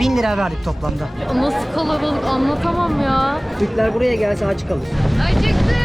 bin lira verdik toplamda. Nasıl kalabalık anlatamam ya. Türkler buraya gelse aç kalır. Acıktık.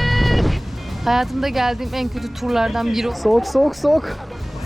Hayatımda geldiğim en kötü turlardan biri. Soğuk soğuk soğuk.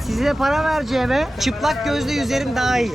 Size para vereceğime çıplak gözlü yüzerim daha iyi.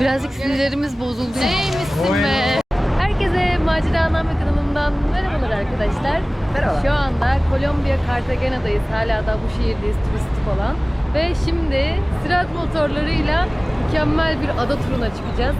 Birazcık sinirlerimiz bozuldu. Neymişsin be? Herkese Macera Name kanalımdan merhabalar arkadaşlar. Merhaba. Şu anda Kolombiya Cartagena'dayız. Hala da bu şehirdeyiz turistik olan. Ve şimdi sürat motorlarıyla mükemmel bir ada turuna çıkacağız.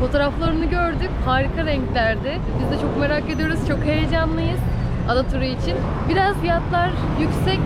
Fotoğraflarını gördük. Harika renklerdi. Biz de çok merak ediyoruz. Çok heyecanlıyız ada turu için. Biraz fiyatlar yüksek.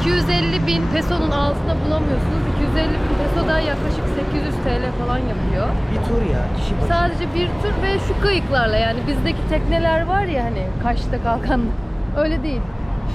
250 bin pesonun altında bulamıyorsunuz. 250 bin peso da yaklaşık 800 TL falan yapıyor. Bir tur ya. Kişi başı. Sadece bir tur ve şu kayıklarla yani bizdeki tekneler var ya hani Kaş'ta kalkan öyle değil.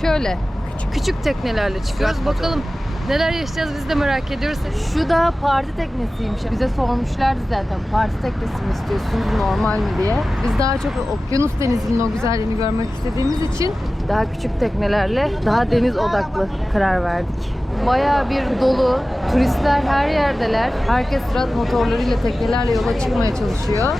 Şöyle küçük, küçük teknelerle çıkıyoruz. Bakalım neler yaşayacağız biz de merak ediyoruz. Şu da parti teknesiymiş. Bize sormuşlardı zaten parti teknesi mi istiyorsunuz normal mi diye. Biz daha çok okyanus denizinin o güzelliğini görmek istediğimiz için daha küçük teknelerle daha deniz odaklı karar verdik. Bayağı bir dolu. Turistler her yerdeler. Herkes sürat motorlarıyla, teknelerle yola çıkmaya çalışıyor.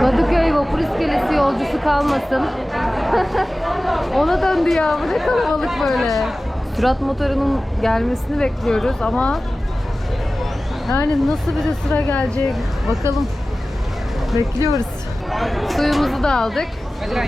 Kadıköy vapur iskelesi yolcusu kalmasın. Ona döndü ya. Bu ne kalabalık böyle. Sürat motorunun gelmesini bekliyoruz ama yani nasıl bir de sıra gelecek bakalım. Bekliyoruz. Suyumuzu da aldık.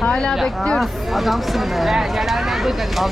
Hala bekliyoruz. Aa, adamsın be.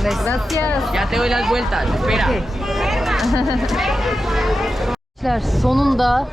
Gracias. Ya te doy las vueltas, espera. Arkadaşlar sonunda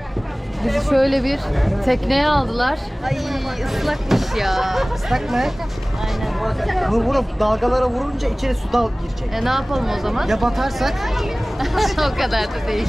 bizi şöyle bir tekneye aldılar. Ay ıslakmış ya. Islak mı? Aynen. Bu vurup dalgalara vurunca içeri su dal girecek. E ne yapalım o zaman? Ya batarsak? o kadar da değil.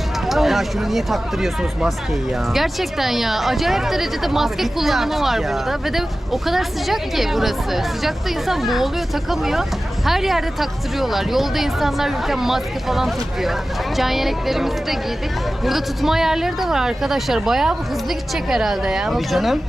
Ya şunu niye taktırıyorsunuz maskeyi ya? Gerçekten ya acayip derecede maske bitti kullanımı var ya. burada ve de o kadar sıcak ki burası. Sıcakta insan boğuluyor takamıyor. Her yerde taktırıyorlar. Yolda insanlar yürürken maske falan takıyor. Can yeleklerimizi de giydik. Burada tutma yerleri de var arkadaşlar. Bayağı bu hızlı gidecek herhalde ya. Abi Bakın. canım.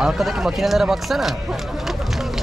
Arkadaki makinelere baksana.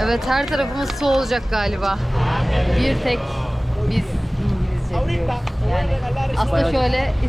Evet her tarafımız su olacak galiba. Bir tek biz İngilizce biliyoruz. Yani aslında şöyle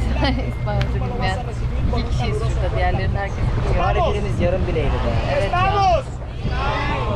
İspanyolca bilmeyen iki kişiyiz şurada. Diğerlerinin herkes biliyor. Bari birimiz yarım bileydi be. Evet ya.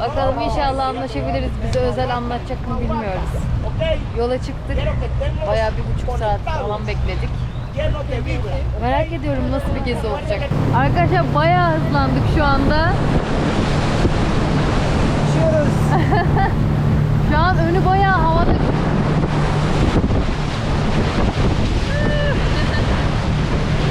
Bakalım inşallah anlaşabiliriz. Bize özel anlatacak mı bilmiyoruz. Yola çıktık. Bayağı bir buçuk saat falan bekledik. Merak ediyorum nasıl bir gezi olacak. Arkadaşlar bayağı hızlandık şu anda. Şu an önü bayağı havada.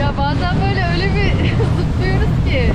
Ya bazen böyle öyle bir zıplıyoruz ki.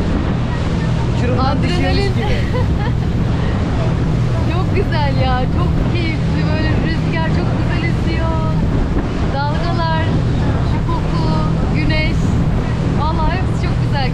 Uçurumdan düşüyoruz Adrenalin. gibi. Çok güzel ya. Çok keyifli. Böyle rüzgar çok güzel esiyor. Dalgalar, şu koku, güneş. Vallahi hepsi çok güzel.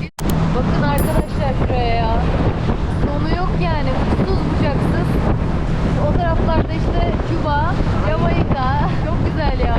Bakın arkadaşlar şuraya ya. Sonu yok yani. Uçsuz bucaksız. O taraflarda işte Küba, Jamaika. Çok güzel ya.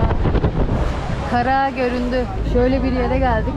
Kara göründü. Şöyle bir yere geldik.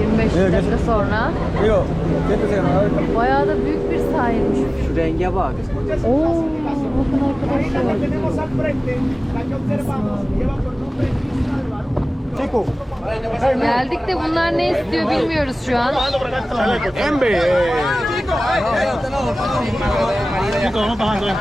25 dakika sonra. Bayağı da büyük bir sahilmiş. Şu renge bak. Oo, bakın arkadaşlar. Geldik de bunlar ne istiyor bilmiyoruz şu an.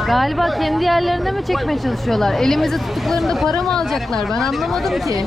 Galiba kendi yerlerine mi çekmeye çalışıyorlar? Elimizi tuttuklarında para mı alacaklar? Ben anlamadım ki.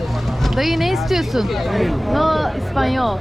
Dayı ne istiyorsun? No, İspanyol.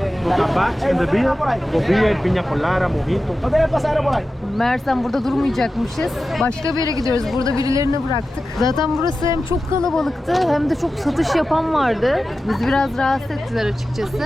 Meğersem burada durmayacakmışız. Başka bir yere gidiyoruz. Burada birilerini bıraktık. Zaten burası hem çok kalabalıktı hem de çok satış yapan vardı. Bizi biraz rahatsız ettiler açıkçası.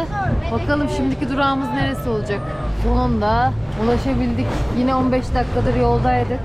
Bakalım şimdiki durağımız neresi olacak? Sonunda ulaşabildik. Yine 15 dakikadır yoldaydık.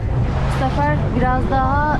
Bu sefer biraz daha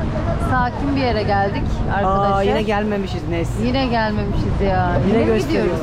sakin bir yere geldik arkadaşlar. Aa yine gelmemişiz Nes. Yine gelmemişiz ya. Yine gösteriyorlar. gidiyoruz?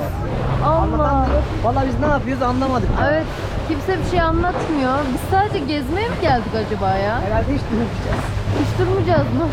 Allah. Valla biz ne yapıyoruz anlamadık. Evet. Kimse bir şey anlatmıyor. Biz sadece gezmeye mi geldik acaba ya? Herhalde hiç durmayacağız. Hiç durmayacağız mı?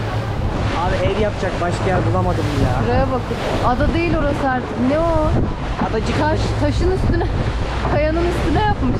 Abi ev yapacak başka yer bulamadım ya. Şuraya bakın. Ada değil orası artık. Ne o? Adacık Taş, taşın üstüne, kayanın üstüne yapmış.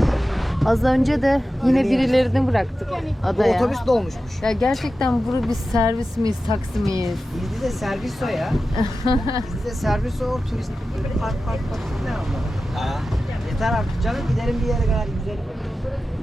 Az önce de yine birilerini bıraktık Bu adaya. otobüs dolmuşmuş. Ya gerçekten burada biz servis miyiz, taksi miyiz? Bizde de servis o ya. Bizde servis o turist park park park ne anlamı? Yeter artık canım gidelim bir yere kadar güzel.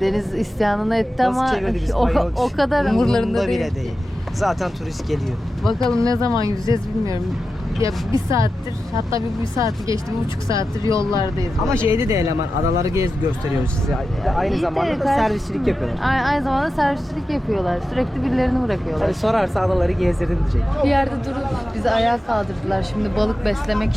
Deniz isyanını etti ama Nasıl çevirdi biz o, o kadar umurlarında Umurunda değil. bile değil. Zaten turist geliyor. Bakalım ne zaman yüzeceğiz bilmiyorum. Ya bir saattir hatta bir, bir saati geçti, bir buçuk saattir yollardayız. Ama böyle. şeyde de eleman adaları gez gösteriyoruz size. Aynı İyi de zamanda da karşı- servisçilik yapıyorlar. Aynı, aynı zamanda servisçilik yapıyorlar. Sürekli birilerini bırakıyorlar. Hani sorarsa adaları gezdirin diyecek. Bir yerde durup bizi ayağa kaldırdılar şimdi balık beslemek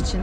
için.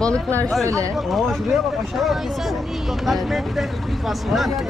Balıklar şöyle. Oo şuraya bak aşağıya kesin. Totalmente fascinante.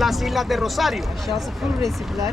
Las islas de Rosario Aşağısı full resifler.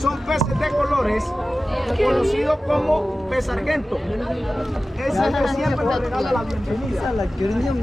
Son peces de colores conocidos como pez argento. Es el que siempre le regala la bienvenida. Görünüyor.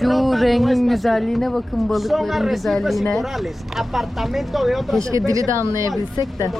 Şu rengin güzelliğine bakın balıkların güzelliğine. Keşke dili de anlayabilsek de.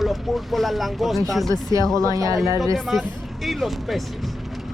Bakın şurada siyah olan yerler resif.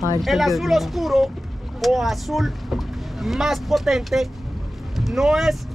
Harika El azul görünüyor. oscuro o azul más potente no es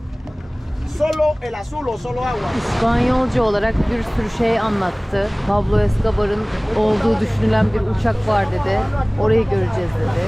solo el azul o solo agua. İspanyolca olarak bir sürü şey anlattı. Pablo Escobar'ın olduğu düşünülen bir uçak var dedi. Orayı göreceğiz dedi.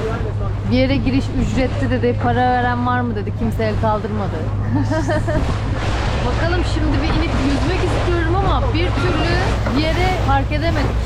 Bir yere giriş ücretli dedi. Para veren var mı dedi. Kimse el kaldırmadı. Bakalım şimdi bir inip yüzmek istiyorum ama bir türlü yere park edemedik.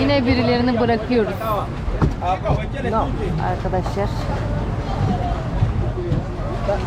Yine birilerini bırakıyoruz arkadaşlar.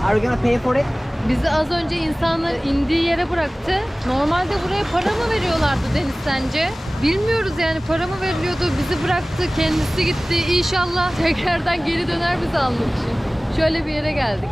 Are you gonna pay for it? Bizi az önce insanlar indiği yere bıraktı. Normalde buraya para mı veriyorlardı Deniz sence? Bilmiyoruz yani para mı veriliyordu? Bizi bıraktı, kendisi gitti. İnşallah tekrardan geri döner bizi almak için. Şöyle bir yere geldik.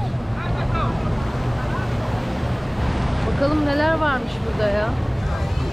Bakalım neler varmış burada ya.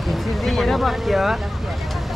Getirdiği yere bak ya.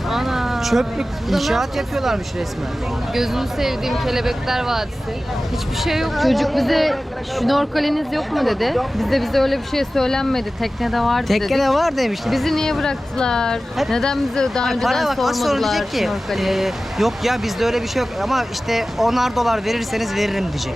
Ana. Çöplük inşaat yapıyorlarmış resmen. Gözünü sevdiğim kelebekler vadisi. Hiçbir şey yok. Çocuk bize şnorkeliniz yok mu dedi. Bize bize öyle bir şey söylenmedi. Teknede vardı dedi. Tekkede var demişti. Bizi niye bıraktılar? Hep- Neden bize daha Ay, önceden para bak az sonra sormadılar diyecek ki şnorkeli? e, yok ya bizde öyle bir şey yok ama işte onar dolar verirseniz veririm diyecek.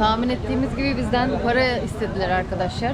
Tahmin ettiğimiz gibi bizden para istediler arkadaşlar.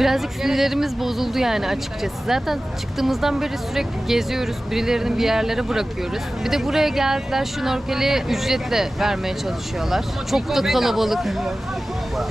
Birazcık sinirlerimiz bozuldu yani açıkçası. Zaten çıktığımızdan beri sürekli geziyoruz. Birilerini bir yerlere bırakıyoruz. Bir de buraya geldiler şnorkeli ücretle vermeye çalışıyorlar. Çok da kalabalık.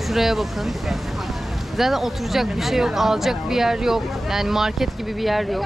Şuraya bakın. Zaten oturacak bir şey yok, alacak bir yer yok. Yani market gibi bir yer yok.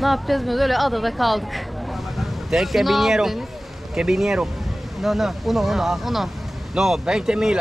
Ne yapacağız bilmiyoruz. Öyle adada kaldık. De que Şunu al vinieron, Deniz. que vinieron. No no uno uno al. Onu. No, 20 mil.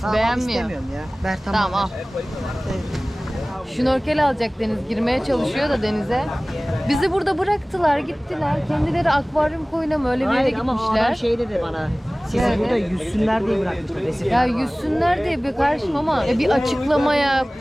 Tamam, Beğenmiyor. istemiyorum ya. Ver tamam. Tamam al. Şnorkel alacak Deniz. Girmeye çalışıyor da denize. Bizi burada bıraktılar, gittiler. Kendileri akvaryum koyuna mı öyle bir yere Hayır ama o adam gitmişler. şey dedi bana. Sizi Evet. burada yüzsünler diye bırakmışlar. Resif. Ya yüzsünler diye bir karşım ama ya bir açıklama yap.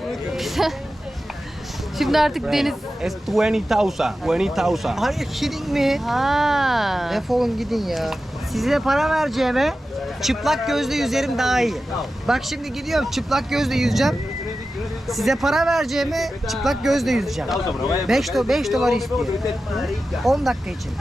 Şimdi artık Deniz... Es 20,000, 20,000. Are you kidding me? Ha. Defolun gidin ya. Size para vereceğime çıplak gözle yüzerim daha iyi. Bak şimdi gidiyorum çıplak gözle yüzeceğim. Size para vereceğime çıplak gözle yüzeceğim. 5 do 5 dolar istiyor. 10 dakika için.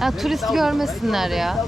Ya turist görmesinler ya.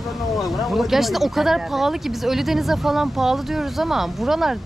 Gerçekten o kadar pahalı ki biz Ölüdeniz'e falan pahalı diyoruz ama buralar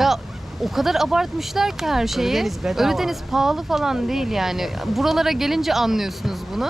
ya o kadar abartmışlar ki her şeyi. Ölüdeniz bedava. Ölüdeniz pahalı falan değil yani. Buralara gelince anlıyorsunuz bunu.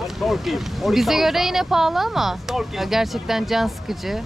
Bize göre yine pahalı ama ya gerçekten can sıkıcı.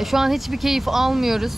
E, şu an hiçbir keyif almıyoruz.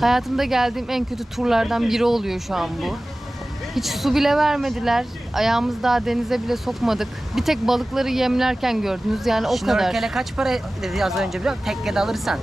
Hayatımda geldiğim en kötü turlardan biri oluyor şu an bu. Hiç su bile vermediler. Ayağımızı daha denize bile sokmadık. Bir tek balıkları yemlerken gördünüz yani o kadar. Şnorkele kaç para dedi az önce biliyor musun? Tekkede alırsan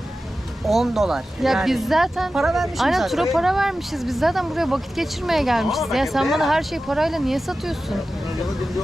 10 dolar. Ya Yani biz zaten para vermişim Aynen zaten. tura para vermişiz. Biz zaten buraya vakit geçirmeye gelmişiz. Ya sen bana her şeyi parayla niye satıyorsun?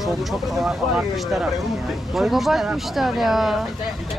çok çok abartmışlar artık. Çok abartmışlar ya.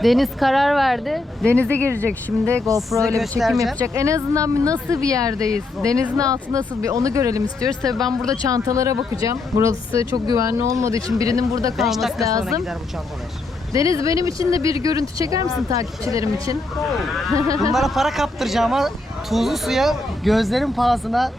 Deniz karar verdi. Denize girecek şimdi. GoPro ile bir çekim yapacak. En azından bir nasıl bir yerdeyiz? Denizin altı nasıl bir onu görelim istiyoruz. Tabii ben burada çantalara bakacağım. Burası çok güvenli olmadığı için birinin burada 5 kalması dakika sonra lazım. gider bu çantalar. Deniz benim için de bir görüntü çeker misin takipçilerim için? Bunlara para kaptıracağım ama tuzlu suya gözlerim pahasına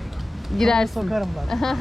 Girersin. Sokarım ben.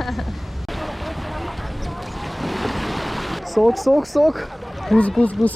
soğuk soğuk soğuk. Buz buz buz.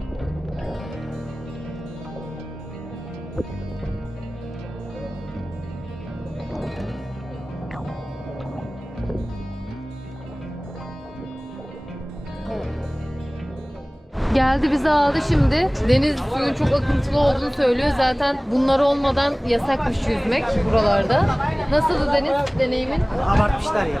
Geldi bizi aldı şimdi. Deniz suyun çok akıntılı olduğunu söylüyor. Zaten bunlar olmadan yasakmış yüzmek buralarda. Nasıldı deniz deneyimin? Abartmışlar ya.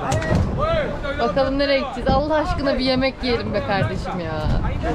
Bakalım nereye gideceğiz? Allah aşkına bir yemek yiyelim be kardeşim ya.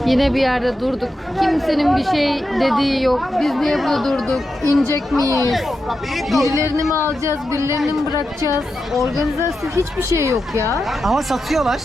Yine bir yerde durduk. Kimsenin bir şey dediği yok. Biz niye burada durduk? İnecek miyiz? Birilerini mi alacağız? Birilerini mi bırakacağız? Organizasyon hiçbir şey yok ya. Ama satıyorlar.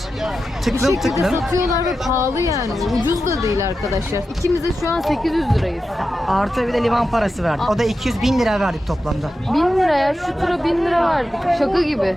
Bir Tıklım şekilde tıklım. satıyorlar ve pahalı yani. Ucuz da değil arkadaşlar. İkimiz de şu an 800 lirayız. Artı bir de liman parası verdik. O da 200 bin lira verdik toplamda. 1000 liraya şu tura 1000 lira verdik. Şaka gibi.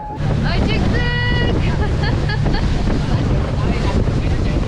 Acıktık.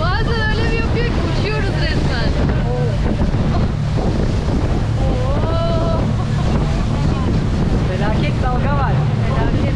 Bazen öyle bir yapıyor ki uçuyoruz resmen. Oo. Felaket dalga var. Felaket.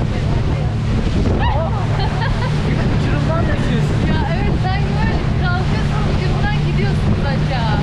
Uçurumdan düşüyorsun. Ya evet sen böyle kalkıyorsun ucundan gidiyorsunuz aşağı.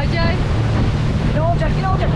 Acayip. Ne olacak ne olacak?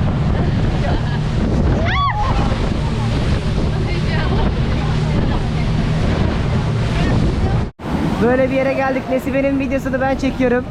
Böyle bir yere geldik. Nesibe'nin videosunu ben çekiyorum.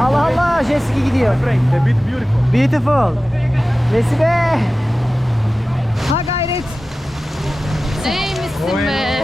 Allah Allah jet ski gidiyor. Beautiful. Beautiful. Nesibe. Ha gayret. Neymişsin be?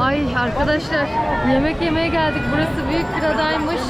Ay arkadaşlar yemek yemeye geldik. Burası büyük bir adaymış.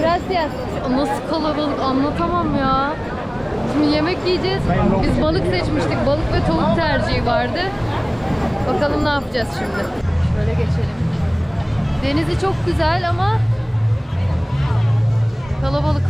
Gracias. Nasıl kalabalık anlatamam ya. Şimdi yemek yiyeceğiz. Biz balık seçmiştik. Balık ve tavuk tercihi vardı. Bakalım ne yapacağız şimdi. Şöyle geçelim. Denizi çok güzel ama kalabalık.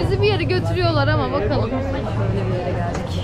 Bizi bir yere götürüyorlar ama bakalım. Şöyle bir yere geldik.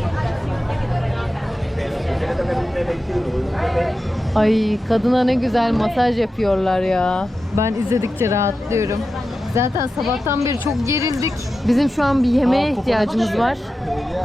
Ay kadına ne güzel masaj yapıyorlar ya. Ben izledikçe rahatlıyorum. Zaten sabahtan beri çok gerildik. Bizim şu an bir yemeğe ihtiyacımız var.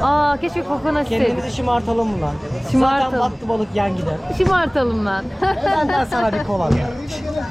Aa keşke kokonat Kendimizi şımartalım lan? Şımartalım. Zaten battı balık yan gider. Şımartalım lan. Benden sana bir kola.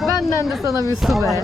Benden de sana bir su be.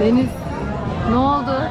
Deniz ne oldu?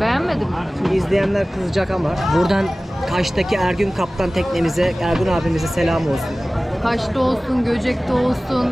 Beğenmedin mi? Şimdi izleyenler kızacak ama buradan Kaş'taki Ergün Kaptan teknemize, Ergün abimize selam olsun. Kaş'ta olsun, Göcek'te olsun,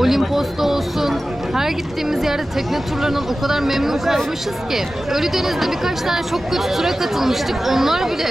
Olimpos'ta olsun. Her gittiğimiz yerde tekne turlarından o kadar memnun kalmışız ki. Ölüdeniz'de birkaç tane çok kötü tura katılmıştık. Onlar bile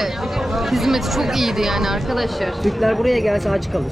hizmeti çok iyiydi yani arkadaşlar. Türkler buraya gelse aç kalır.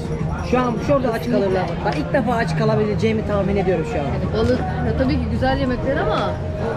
Şu an şurada aç kalırlar. Ben ilk defa aç kalabileceğimi tahmin ediyorum şu an. Yani balık ya tabii ki güzel yemekler ama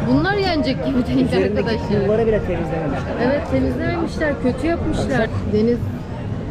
bunlar yenecek gibi değil Üzerindeki arkadaşlar. kumları bile temizlememişler. Evet temizlememişler, kötü yapmışlar. Deniz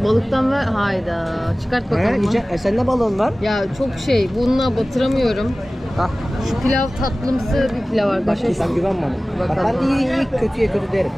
balıktan ver hayda çıkart bakalım. yiyecek. E, sen ne balığın var? Ya çok şey bununla batıramıyorum. Ah, Şu pilav tatlımsı bir pilav arkadaşlar. sen güven bana. Bak ben iyi iyi kötüye kötü derim.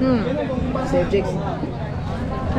Hı. Seveceksin.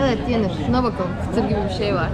Evet yenir. Şuna bakalım. Fıtır gibi bir şey var.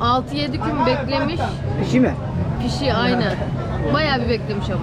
6-7 gün beklemiş. Pişi mi? Pişi aynen. Bayağı bir beklemiş ama.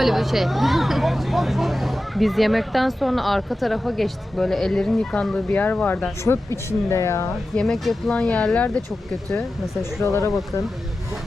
Öyle bir şey. Biz yemekten sonra arka tarafa geçtik. Böyle ellerin yıkandığı bir yer vardı. Çöp içinde ya. Yemek yapılan yerler de çok kötü. Mesela şuralara bakın.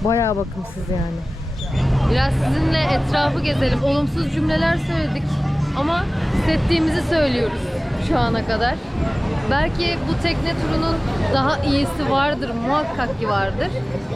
Bayağı bakımsız yani. Biraz sizinle etrafı gezelim. Olumsuz cümleler söyledik. Ama hissettiğimizi söylüyoruz şu ana kadar. Belki bu tekne turunun daha iyisi vardır, muhakkak ki vardır.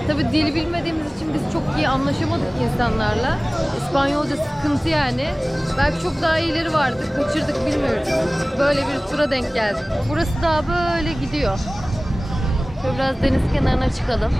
Tabi dil bilmediğimiz için biz çok iyi anlaşamadık insanlarla. İspanyolca sıkıntı yani. Belki çok daha iyileri vardır, kaçırdık bilmiyoruz. Böyle bir tura denk geldik. Burası daha böyle gidiyor. Şöyle biraz deniz kenarına çıkalım.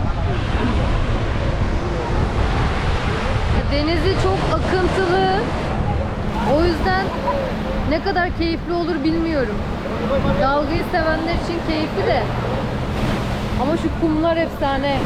Denizi çok akıntılı. O yüzden ne kadar keyifli olur bilmiyorum. Dalgayı sevenler için keyifli de. Ama şu kumlar efsane.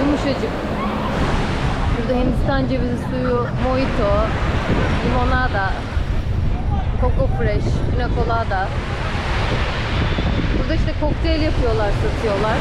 Yumuşacık. Burada Hindistan cevizi suyu, mojito, limonada, coco fresh, pina colada. Burada işte kokteyl yapıyorlar, satıyorlar.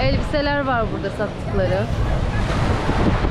Elbiseler var burada sattıkları.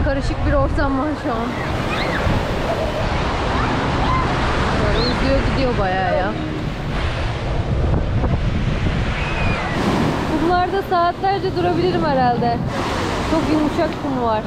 Karışık bir ortam var şu an. Böyle uzuyor gidiyor bayağı ya. Kumlarda saatlerce durabilirim herhalde. Çok yumuşak kum var.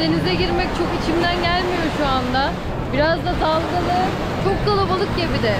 Denize girmek çok içimden gelmiyor şu anda. Biraz da dalgalı. Çok kalabalık ya bir de.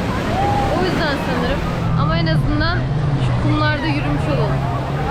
O yüzden sanırım. Ama en azından şu kumlarda yürümüş olalım.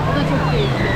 O da çok keyifli.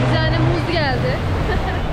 Bir tane muz geldi.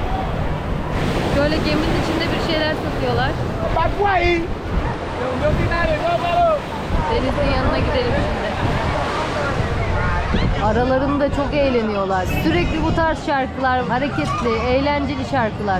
Şöyle geminin içinde bir şeyler satıyorlar. Vámonos. Denizin yanına gidelim şimdi. Aralarında çok eğleniyorlar. Sürekli bu tarz şarkılar, hareketli, eğlenceli şarkılar.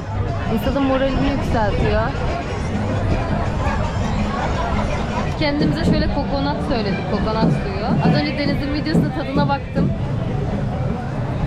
İnsanın moralini yükseltiyor. Kendimize şöyle kokonat söyledik, kokonat suyu. Az önce Deniz'in videosunda tadına baktım.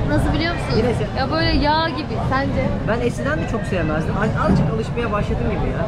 Nasıl biliyor musun? Yine se- Ya böyle yağ gibi. Sence? Ben eskiden de çok sevmezdim. Az- Azıcık alışmaya başladım gibi ya.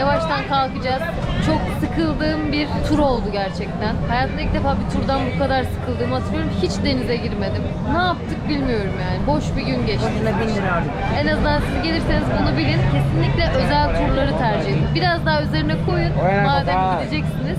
Yavaştan kalkacağız. Çok sıkıldığım bir tur oldu gerçekten. Hayatımda ilk defa bir turdan bu kadar sıkıldığımı hatırlıyorum. Hiç denize girmedim. Ne yaptık bilmiyorum yani. Boş bir gün geçti. Başına bin lira harcadım. En azından siz gelirseniz bunu bilin. Kesinlikle özel turları tercih edin. Biraz daha üzerine koyun. Madem gideceksiniz.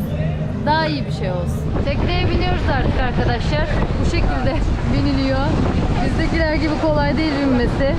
Daha iyi bir şey olsun. Tekneye biniyoruz artık arkadaşlar. Bu şekilde biniliyor. Bizdekiler gibi kolay değil binmesi.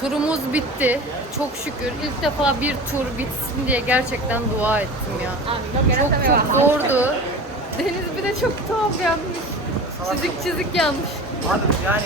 Turumuz bitti. Çok şükür. İlk defa bir tur bitsin diye gerçekten dua ettim ya. Çok çok zordu. Deniz bir de çok tuhaf yanmış. Çizik çizik yanmış. Abi yani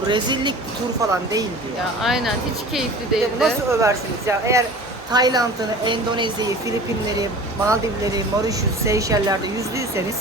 bu rezillik bir tur falan değil diyor. Ya aynen hiç keyifli değildi. Nasıl översiniz ya? Eğer Tayland'ını, Endonezya'yı, Filipinleri, Maldivleri, Mauritius, Seyşeller'de yüzdüyseniz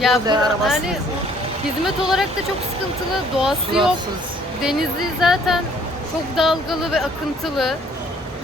Ya burada bura- aramazsınız hani ya. hizmet olarak da çok sıkıntılı. Doğası yok. Suratsız. Denizi zaten çok dalgalı ve akıntılı.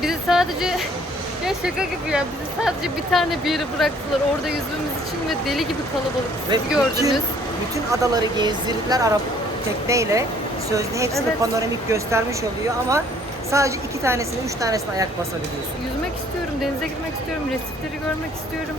Bizi sadece ya şaka gibi ya bizi sadece bir tane bir yere bıraktılar orada yüzmemiz için ve deli gibi kalabalık. Ve Siz gördünüz. Bütün, bütün adaları gezdirdiler Arap tekneyle. Sözde hepsini Evet. panoramik göstermiş oluyor ama sadece iki tanesine, üç tanesine ayak basabiliyorsun. Yüzmek istiyorum, denize girmek istiyorum, resifleri görmek istiyorum.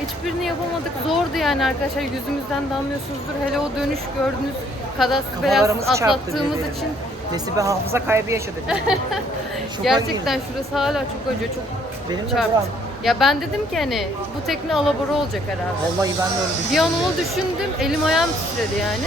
Hiçbirini yapamadık. Zordu yani arkadaşlar. Yüzümüzden de anlıyorsunuzdur. Hele o dönüş gördünüz. Kafalarımız belasız çarptı atlattığımız birbirine. için Desibe hafıza kaybı yaşadık. Şoka gerçekten girdik. şurası hala çok acıyor. Çok Benim de buram. Ya ben dedim ki hani bu tekne alabora olacak herhalde. Vallahi ben de öyle düşündüm. Bir an onu düşündüm. Elim ayağım titredi yani.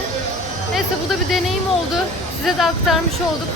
Neyse bu da bir deneyim oldu. Size de aktarmış olduk.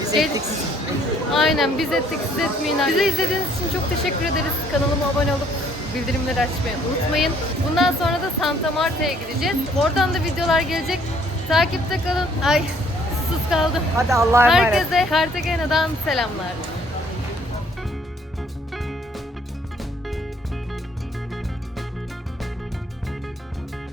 Biz ettik siz. Aynen biz ettik siz etmeyin. Bize izlediğiniz için çok teşekkür ederiz. Kanalıma abone olup bildirimleri açmayı unutmayın. Bundan sonra da Santa Marta'ya gideceğiz. Oradan da videolar gelecek. Takipte kalın. Ay susuz kaldım. Hadi Allah'a emanet. Herkese Cartagena'dan selamlar.